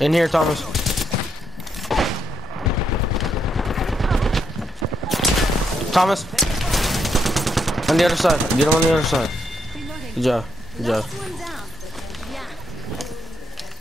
In here, Thomas. Thomas. On the other side. Get him on the other side. Good job. Good job.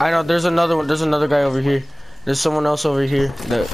I know. There's another one. There's another guy over here. There's someone else over here. That.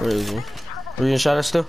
Where is he? Are you gonna shot at still?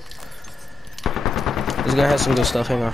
This guy has some good stuff. Hang on.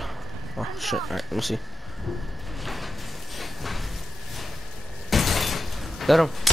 Oh shit. All right. Let me see. Let him.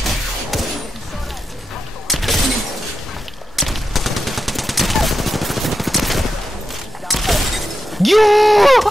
You!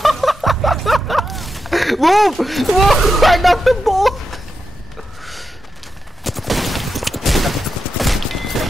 Move! Move! I knocked the ball!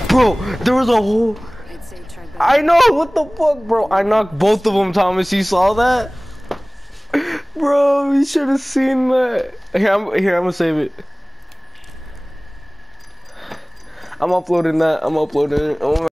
Bro, there was a whole... I know, what the fuck, bro? I knocked both of them, Thomas. You saw that? Bro, you should have seen that. Here, I'm, here, I'm gonna save it. I'm uploading that. I'm uploading it. Oh my